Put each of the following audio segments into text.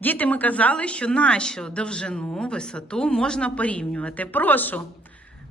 Діти, ми казали, що нашу довжину, висоту можна порівнювати. Прошу,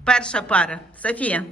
перша пара. Софія.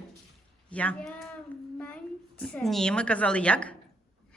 Я. Я менше. Ні, ми казали як?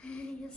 Я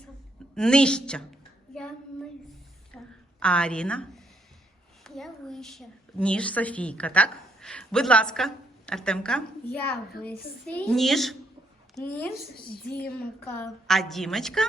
Нижча. Я низька. А Аріна? Я вище. Ніж Софійка, так? Будь ласка, Артемка. Я висий. Ніж. Ніж Дімка. А Дімочка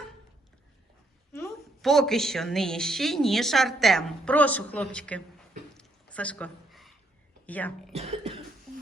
Ну, поки що нижчий, ніж Артем. Прошу, хлопчики. Сашко. Я.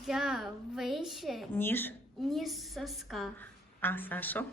я вище, Ніж. ніж соска. А Сашо?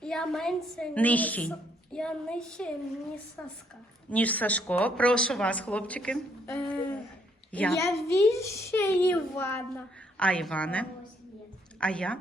Я менше, ніж... Нижчий. со- Я нижче, ніж соска. Ніж Сашко. Прошу вас, хлопчики. Е, Я. я вище Івана. А Іване? А я?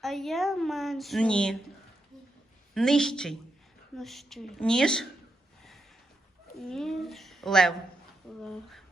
А я менше. Ні. Нижчий. Ну? Ніж Ніж... Лев.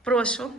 Прошу.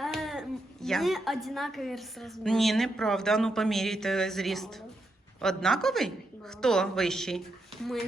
Е, Я. Ми одинакові з розміром. Ні, неправда. Ану, поміряйте зріст. Однаковий? Хто вищий? Ми,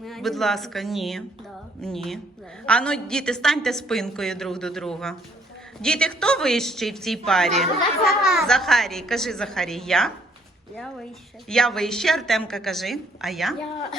ми Будь ласка, ні. Да. Ні. Да. Ану, діти, станьте спинкою друг до друга. Діти, хто вищий в цій парі? Захарій, кажи Захарій, я. Я вище. Я вищий, Артемка, кажи. А я? Я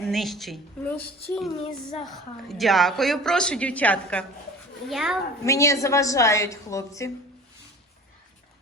Нижчий. нижчий, ніж Захар. Дякую, прошу, дівчатка. Я, Мені заважають хлопці.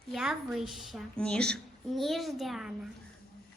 я вища, Ніж. ніж Діана.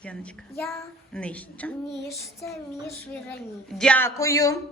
Яночка. Я Нижча. ніж Вероніка. Дякую.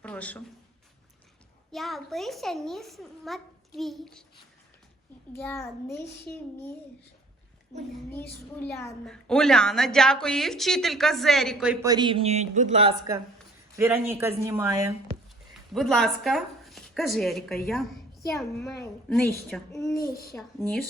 Прошу. Я вища, ніж Матвій. Я нижче, ніж, ніж Уляна. Уляна, дякую. І вчителька з Ерікою порівнюють, будь ласка. Віроніка знімає. Будь ласка, кажи, Еріка, я Я мен, нижча, нижча, ніж.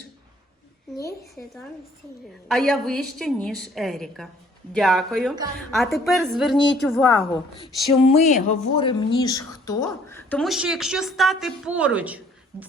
ніж Світлана Сім'яна. А я вище, ніж Еріка. Дякую. А тепер зверніть увагу, що ми говоримо ніж хто, тому що якщо стати поруч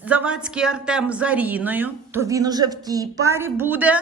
Завадський Артем з Аріною, то він уже в тій парі буде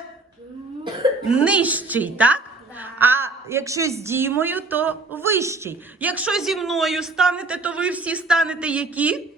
нижчий, так? А якщо з Дімою, то вищий. Якщо зі мною станете, то ви всі станете які?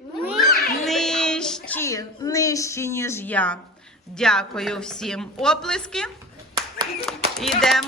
Нижчі, нижчі, ніж я. Дякую всім. Оплески. Ідемо.